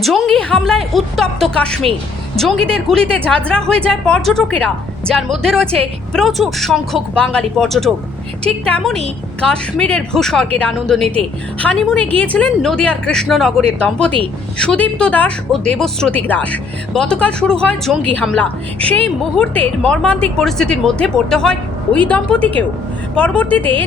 জঙ্গি হামলায় উত্তপ্ত কাশ্মীর। জঙ্গিদের গুলিতে ঝাঁঝরা হয়ে যায় পর্যটকেরা, যার মধ্যে রয়েছে প্রচুর সংখ্যক বাঙালি পর্যটক। ঠিক তেমনই কাশ্মীরের ভূস্বর্গের আনন্দ নিতে হানিমুনে গিয়েছিলেন নদিয়ার কৃষ্ণনগরের দম্পতি সুদীপ্ত দাস ও দেবশ্রুতি দাস। গতকাল শুরু হয় জঙ্গি হামলা। সেই মুহূর্তের মর্মান্তিক পরিস্থিতির মধ্যে পড়তে হয় ওই দম্পতিকেও। পরবর্তীতে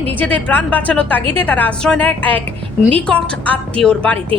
নিজেদের প্রাণ বাঁচানোর তাগিদে তারা আশ্রয় নেয় এক নিকট আত্মীয়র বাড়িতে।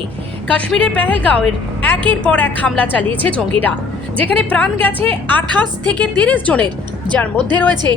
কাশ্মীরের পেহেলগাঁওয়ের একের পর এক হামলা চালিয়েছে জঙ্গিরা, যেখানে প্রাণ গেছে আঠাশ থেকে তিরিশ জনের, যার মধ্যে রয়েছে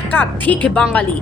একাধিক বাঙালি।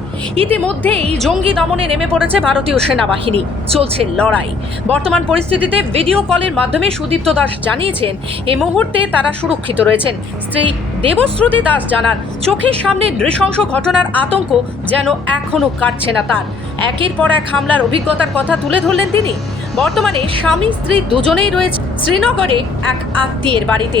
ইতিমধ্যেই জঙ্গি দমনে নেমে পড়েছে ভারতীয় সেনাবাহিনী। চলছে লড়াই। বর্তমান পরিস্থিতিতে ভিডিও কলের মাধ্যমে সুদীপ্ত দাস জানিয়েছেন এই মুহূর্তে তারা সুরক্ষিত রয়েছেন। স্ত্রী দেবশ্রুতি দাস জানান, চোখের সামনে নৃশংস ঘটনার আতঙ্ক যেন এখনও কাটছে না তার। একের পর এক হামলার অভিজ্ঞতার কথা তুলে ধরলেন তিনি। বর্তমানে স্বামী স্ত্রী দুজনেই রয়েছে শ্রীনগরে এক আত্মীয়ের বাড়িতে।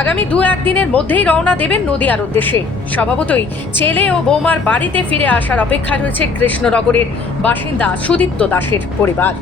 আগামী দু একদিনের মধ্যেই রওনা দেবেন নদিয়ার উদ্দেশ্যে। স্বভাবতই ছেলে ও বৌমার বাড়িতে ফিরে আসার অপেক্ষায় রয়েছে কৃষ্ণনগরের বাসিন্দা সুদীপ্ত দাসের পরিবার।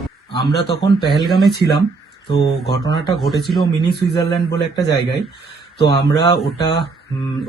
আমরা তখন পেহেলগামে ছিলাম, তো ঘটনাটা ঘটেছিল মিনি সুইজারল্যান্ড বলে একটা জায়গায়। তো আমরা ওটা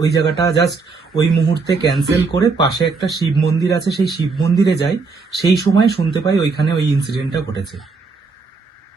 ওই জায়গাটা জাস্ট ওই মুহূর্তে ক্যান্সেল করে পাশে একটা শিব মন্দির আছে, সেই শিব মন্দিরে যাই। সেই সময় শুনতে পাই ওইখানে ওই ইনসিডেন্টটা ঘটেছে।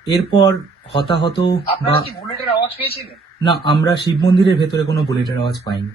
এরপর হতাহত বা বুলেটের আওয়াজ পেয়েছিলেন? না আমরা শিব মন্দিরের ভেতরে কোনো বুলেটের আওয়াজ পাইনি।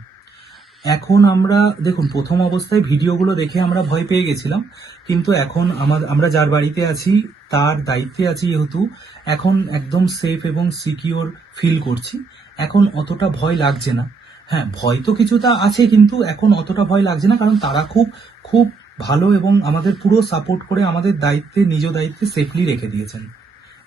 এখন আমরা দেখুন প্রথম অবস্থায় ভিডিওগুলো দেখে আমরা ভয় পেয়ে গেছিলাম কিন্তু এখন আমাদের আমরা যার বাড়িতে আছি তার দায়িত্বে আছি যেহেতু এখন একদম সেফ এবং সিকিওর ফিল করছি। এখন অতটা ভয় লাগছে না। হ্যাঁ ভয় তো কিছুটা আছে কিন্তু এখন অতটা ভয় লাগছে না কারণ তারা খুব খুব ভালো এবং আমাদের পুরো সাপোর্ট করে আমাদের দায়িত্বে নিজ দায়িত্বে সেফলি রেখে দিয়েছেন।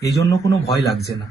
এই জন্য কোনো ভয় লাগছে না।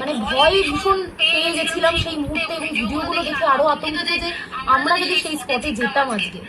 মানে ভয় ভীষণ পেয়ে গেছিলাম সেই মুহূর্তে এবং ভিডিওগুলো দেখে আরও আতঙ্কিত যে আমরা যদি সেই স্পটে যেতাম আজকে।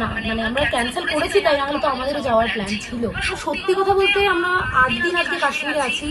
না মানে আমরা ক্যান্সেল করেছি, তাই নাহলে তো আমাদেরও যাওয়ার প্ল্যান ছিল। তো সত্যি কথা বলতে আমরা আট দিন আজকে কাশ্মীরে আছি।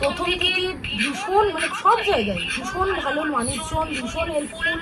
প্রথম থেকে ভীষণ মানে সব জায়গায় ভীষণ ভালো মানুষজন, ভীষণ হেল্পফুল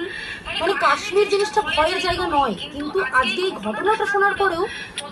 মানে কাশ্মীর জিনিসটা ভয়ের জায়গা নয়, কিন্তু আজকে এই ঘটনাটা শোনার পরেও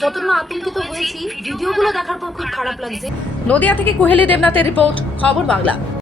যত না আতঙ্কিত হয়েছি, ভিডিওগুলো দেখার পর খুব খারাপ লাগছে। নদিয়া থেকে কোহেলি দেবনাথের রিপোর্ট, খবর বাংলা।